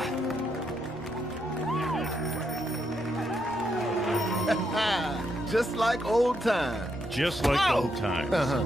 Just like old times. Just like oh. old times. Uh -huh.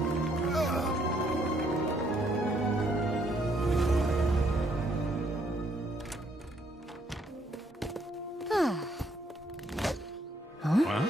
Huh?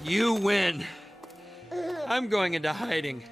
You win. I'm going into hiding.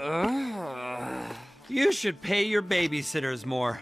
Ugh. you should pay your babysitters more.